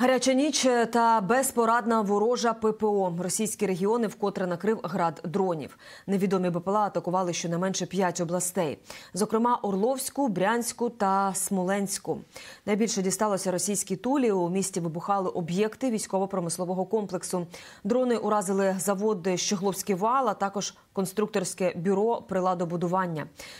Гаряча ніч та безпорадна ворожа ППО. Російські регіони вкотре накрив град дронів. Невідомі БПЛА атакували щонайменше п'ять областей, зокрема Орловську, Брянську та Смоленську. Найбільше дісталося російській тулі. У місті вибухали об'єкти військово-промислового комплексу. Дрони уразили заводи Щогловський вал, а також конструкторське бюро приладобудування.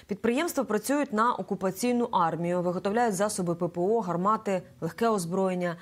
Підприємства працюють на окупаційну армію, виготовляють засоби ППО, гармати, легке озброєння.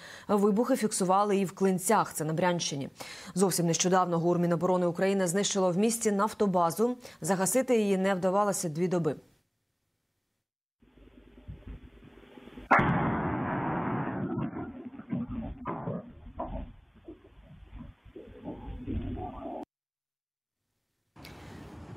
Вибухи фіксували і в клинцях. Це на Брянщині. Зовсім нещодавно ГУР Міноборони України знищило в місті нафтобазу. Загасити її не вдавалося дві доби.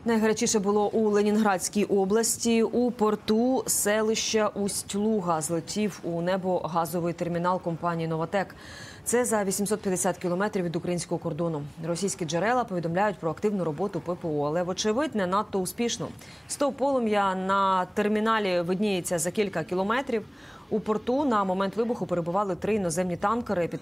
Найгарячіше було у Ленінградській області. У порту селища Усть-Луга злетів у небо газовий термінал компанії Новатек. Це за 850 кілометрів від українського кордону. Російські джерела повідомляють про активну роботу ППО, але вочевидь не надто успішно. Стов полум'я на терміналі видніється за кілька кілометрів. У порту на момент вибуху перебували три іноземні танкери під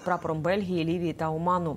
прапором Бельгії, Лівії та Оману.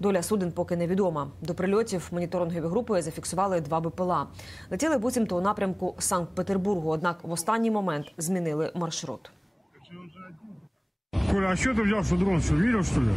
Доля суден поки невідома. До прильотів моніторингові групи зафіксували два БПЛА. Летіли буцімто у напрямку Санкт-Петербургу, однак в останній момент змінили маршрут. Коля, а что ты взял, что дрон? Что, видел, что ли?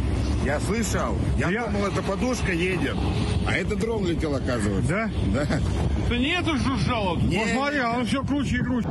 Я слышал. Я, Я- думал, это подушка едет. А это дрон летел, оказывается. Да? Да. Да нет, это жужжало. Не, Посмотри, а он все круче и круче.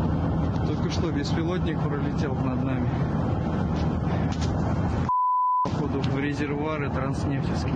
Только что беспилотник пролетел над нами. Походу в резервуары транснефтевский.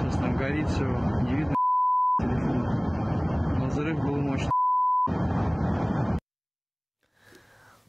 Сейчас там горит все, не видно телефона. Но взрыв был мощный.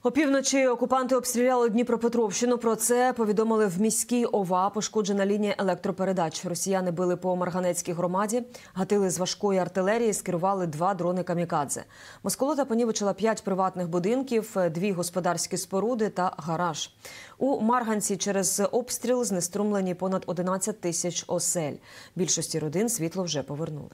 Опівночі окупанти обстріляли Дніпропетровщину. Про це повідомили в міській ОВА. Пошкоджена лінія електропередач. Росіяни били по Марганецькій громаді, гатили з важкої артилерії, скерували два дрони камікадзе. Москолота понівечила п'ять приватних будинків, дві господарські споруди та гараж. У Марганці через обстріл знеструмлені понад 11 тисяч осель. Більшості родин світло вже повернули.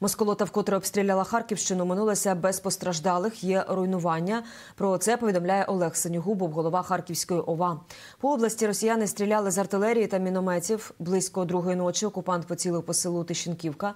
Москолота вкотре обстріляла Харківщину. Минулося без постраждалих. Є руйнування. Про це повідомляє Олег Синюгубов, голова Харківської ОВА. По області росіяни стріляли з артилерії та мінометів. Близько другої ночі окупант поцілив по селу Тищенківка.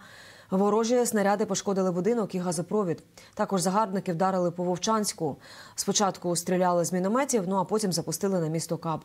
Ворожі снаряди пошкодили будинок і газопровід. Також загарбники вдарили по Вовчанську. Спочатку стріляли з мінометів, ну а потім запустили на місто Каб.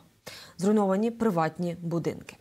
Зруйновані приватні будинки.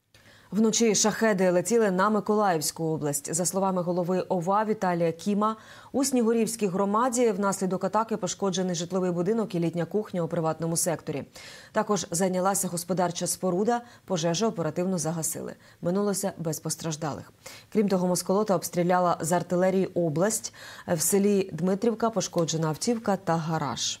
Вночі шахеди летіли на Миколаївську область. За словами голови ОВА Віталія Кіма, у Снігурівській громаді внаслідок атаки пошкоджений житловий будинок і літня кухня у приватному секторі. Також зайнялася господарча споруда, пожежу оперативно загасили. Минулося без постраждалих. Крім того, Москолота обстріляла з артилерії область. В селі Дмитрівка пошкоджена автівка та гараж.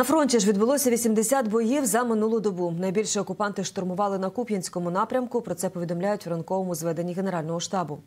На фронті ж відбулося 80 боїв за минулу добу. Найбільше окупанти штурмували на Куп'янському напрямку. Про це повідомляють в ранковому зведенні Генерального штабу.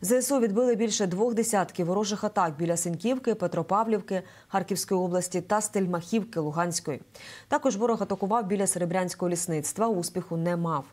ЗСУ відбили більше двох десятків ворожих атак біля Синьківки, Петропавлівки, Харківської області та Стельмахівки Луганської. Також ворог атакував біля Серебрянського лісництва. Успіху не мав.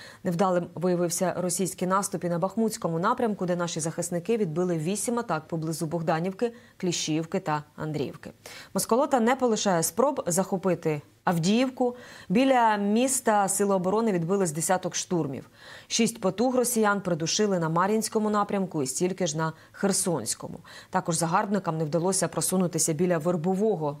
Невдалим виявився російський наступ і на Бахмутському напрямку, де наші захисники відбили вісім атак поблизу Богданівки, Кліщіївки та Андріївки. Москолота не полишає спроб захопити Авдіївку. Біля міста Сили оборони відбили з десяток штурмів. Шість потуг росіян придушили на Мар'їнському напрямку і стільки ж на Херсонському. Також загарбникам не вдалося просунутися біля Вербового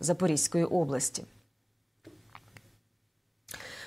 Запорізької області.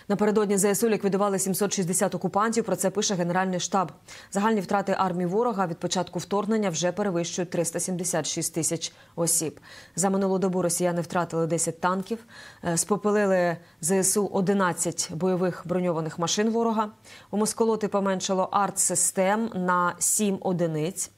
Напередодні ЗСУ ліквідували 760 окупантів. Про це пише Генеральний штаб. Загальні втрати армії ворога від початку вторгнення вже перевищують 376 тисяч осіб. За минулу добу росіяни втратили 10 танків, е, спопилили ЗСУ 11 бойових броньованих машин ворога. У Москолоти поменшало артсистем на 7 одиниць.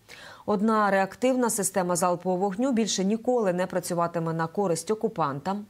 Одна реактивна система залпового вогню більше ніколи не працюватиме на користь окупантам.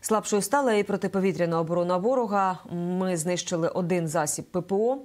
Слабшою стала і протиповітряна оборона ворога. Ми знищили один засіб ППО.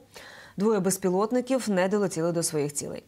Двоє безпілотників не долетіли до своїх цілей.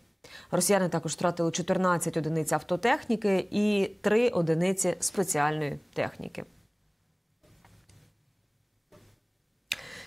Росіяни також втратили 14 одиниць автотехніки і 3 одиниці спеціальної техніки.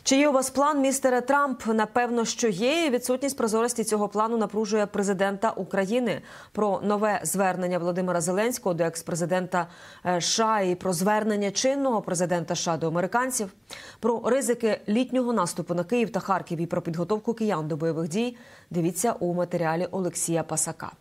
Чи є у вас план, містере Трамп? Напевно, що є. І Відсутність прозорості цього плану напружує президента України про нове звернення Володимира Зеленського до екс-президента е, США і про звернення чинного президента США до американців, про ризики літнього наступу на Київ та Харків і про підготовку киян до бойових дій. Дивіться у матеріалі Олексія Пасака.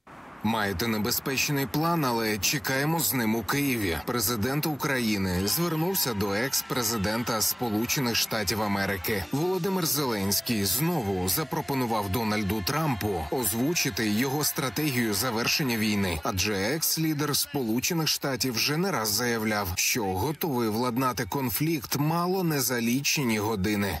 Маєте небезпечний план, але чекаємо з ним у Києві. Президент України звернувся до екс-президента Сполучених Штатів Америки. Володимир Зеленський знову запропонував Дональду Трампу озвучити його стратегію завершення війни, адже екс-лідер Сполучених Штатів вже не раз заявляв, що готовий владнати конфлікт мало не за лічені години.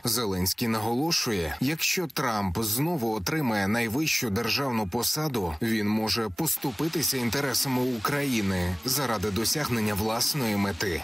Зеленський наголошує, якщо Трамп знову отримає найвищу державну посаду, він може поступитися інтересами України заради досягнення власної мети.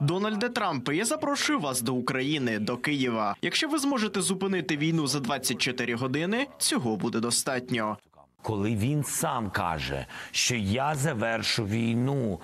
Дональде Трампе, я запрошую вас до України, до Києва. Якщо ви зможете зупинити війну за 24 години, цього буде достатньо. коли він сам каже, що я завершу війну,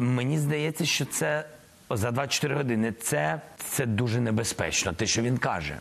мені здається, що це за 24 години це, це дуже небезпечно, те, що він каже.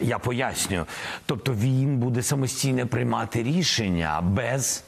Я поясню. Тобто він буде самостійно приймати рішення без.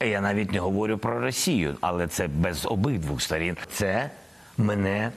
Я навіть не говорю про Росію, але це без обидвох сторін. Це мене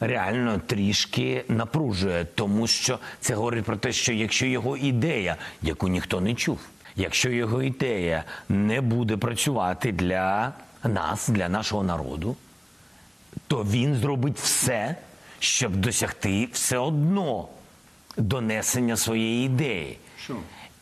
реально трішки напружує, тому що це говорить про те, що якщо його ідея, яку ніхто не чув, якщо його ідея не буде працювати для нас, для нашого народу, то він зробить все, щоб досягти все одно донесення своєї ідеї.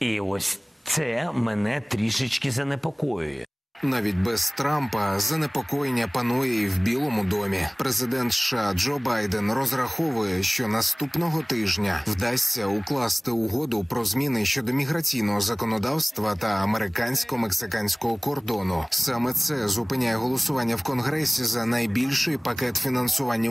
І ось це мене трішечки занепокоює. Навіть без Трампа занепокоєння панує і в Білому домі. Президент США Джо Байден розраховує, що наступного тижня вдасться укласти угоду про зміни щодо міграційного законодавства та американсько-мексиканського кордону. Саме це зупиняє голосування в Конгресі за найбільший пакет фінансування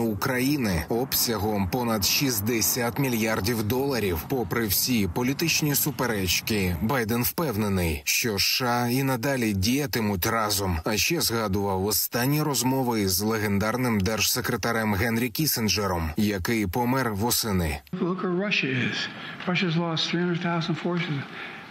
України обсягом понад 60 мільярдів доларів. Попри всі політичні суперечки, Байден впевнений, що США і надалі діятимуть разом. А ще згадував останні розмови з легендарним держсекретарем Генрі Кісенджером, який помер восени. Look where Russia is. Russia's lost 300,000 forces.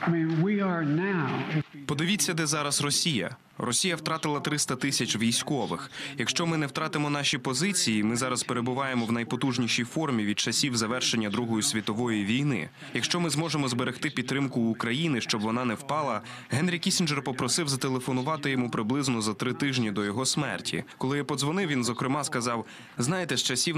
I mean, we are now. If we Подивіться, де зараз Росія. Росія втратила 300 тисяч військових. Якщо ми не втратимо наші позиції, ми зараз перебуваємо в найпотужнішій формі від часів завершення Другої світової війни. Якщо ми зможемо зберегти підтримку України, щоб вона не впала, Генрі Кісінджер попросив зателефонувати йому приблизно за три тижні до його смерті. Коли я подзвонив, він зокрема сказав: знаєте, з часів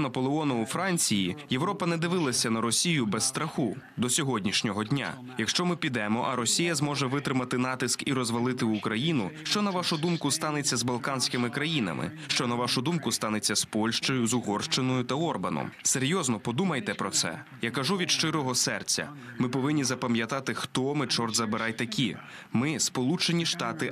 Наполеону у Франції Європа не дивилася на Росію без страху до сьогоднішнього дня. Якщо ми підемо, а Росія зможе витримати натиск і розвалити Україну, що на вашу думку станеться з Балканськими країнами? Що на вашу думку станеться з Польщею, з Угорщиною та Орбаном? Серйозно подумайте про це. Я кажу від щирого серця. Ми повинні запам'ятати, хто ми, чорт забирай такі. Ми Сполучені Штати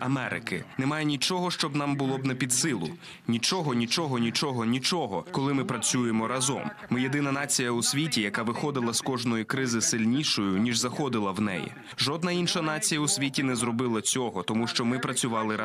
Америки. Немає нічого, щоб нам було б не під силу. Нічого, нічого, нічого, нічого, коли ми працюємо разом. Ми єдина нація у світі, яка виходила з кожної кризи сильнішою ніж заходила в неї. Жодна інша нація у світі не зробила цього, тому що ми працювали разом.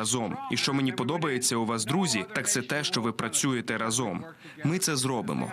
І що мені подобається у вас, друзі, так це те, що ви працюєте разом. Ми це зробимо.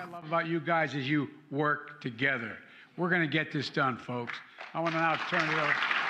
We're going to get this done, folks. I want to now turn it over.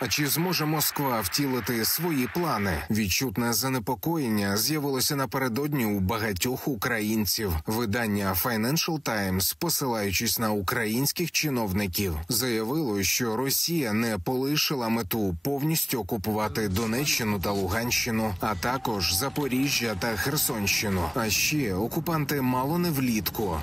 А чи зможе Москва втілити свої плани? Відчутне занепокоєння з'явилося напередодні у багатьох українців. Видання Financial Times, посилаючись на українських чиновників, заявило, що Росія не полишила мету повністю окупувати Донеччину та Луганщину, а також Запоріжжя та Херсонщину. А ще окупанти мало не влітку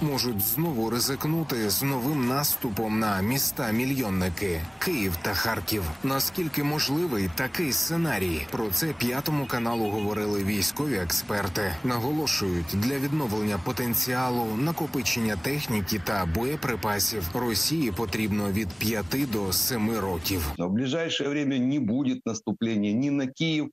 можуть знову ризикнути з новим наступом на міста мільйонники Київ та Харків Наскільки можливий такий сценарій? Про це п'ятому каналу говорили військові експерти. Наголошують для відновлення потенціалу, накопичення техніки та боєприпасів Росії потрібно від 5 до 7 років. В ближайшее время не будет наступления ни на Киев,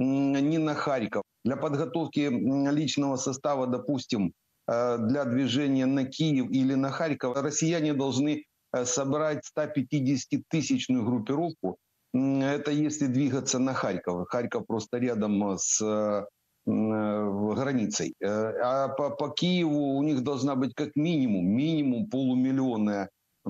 м, ни на Харьков. Для подготовки м, личного состава, допустим, э, для движения на Киев или на Харьков, россияне должны э, собрать 150-тысячную группировку. Это если двигаться на Харьков. Харьков просто рядом с э, э, границей. Э, А по, по Киеву у них должна быть как минимум, минимум полумиллионная э,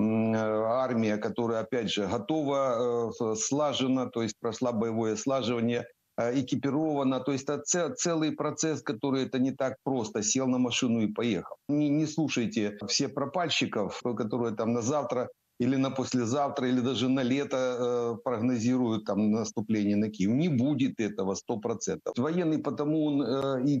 армия, которая, опять же, готова, э, слажена, то есть прошла боевое слаживание, э, экипирована. То есть это це- целый процесс, который это не так просто. Сел на машину и поехал. Не, не слушайте все пропальщиков, которые там на завтра или на послезавтра, или даже на лето э, прогнозируют там наступление на Киев. Не будет этого 100%. Военный потому он э, и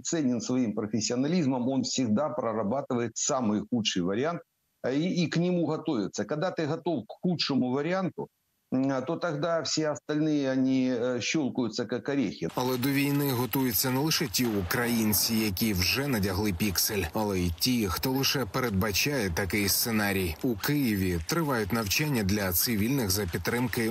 ценен своим профессионализмом, он всегда прорабатывает самый худший вариант э, и, и к нему готовится. Когда ты готов к худшему варианту, то тогда все остальные, они э, щелкаются как орехи. Але до війни готуються не лише ті українці, які вже надягли піксель, але й ті, хто лише передбачає такий сценарій. У Києві тривають навчання для цивільних за підтримки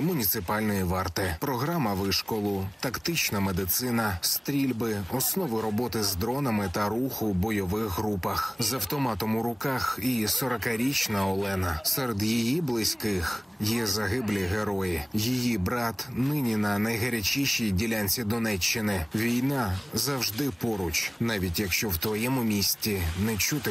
муніципальної варти. Програма вишколу, тактична медицина, стрільби, основи роботи з дронами та руху у бойових групах. З автоматом у руках і 40-річна Олена. Серед її близьких є загиблі герої. Її брат нині на найгарячішій ділянці Донеччини. Війна завжди поруч, навіть якщо в твоєму місті не чути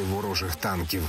ворожих танків.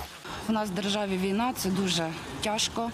У нас в державі війна, це дуже тяжко.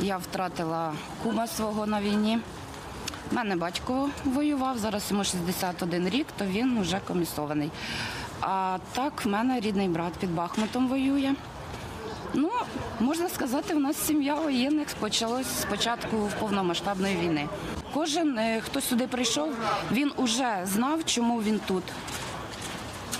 Я втратила кума свого на війні. У мене батько воював, зараз йому 61 рік, то він вже комісований. А так, в мене рідний брат під Бахмутом воює. Ну, можна сказати, у нас сім'я воєнних почалась з початку повномасштабної війни. Кожен, е, хто сюди прийшов, він уже знав, чому він тут.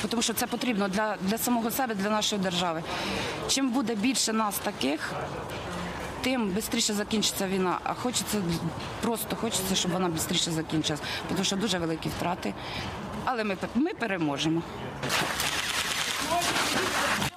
Тому що це потрібно для, для самого себе, для нашої держави. Чим буде більше нас таких, тим швидше закінчиться війна. А хочеться просто хочеться, щоб вона швидше закінчилась, тому що дуже великі втрати. Але ми, ми переможемо.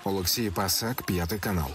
Олексій Пасак, п'ятий канал.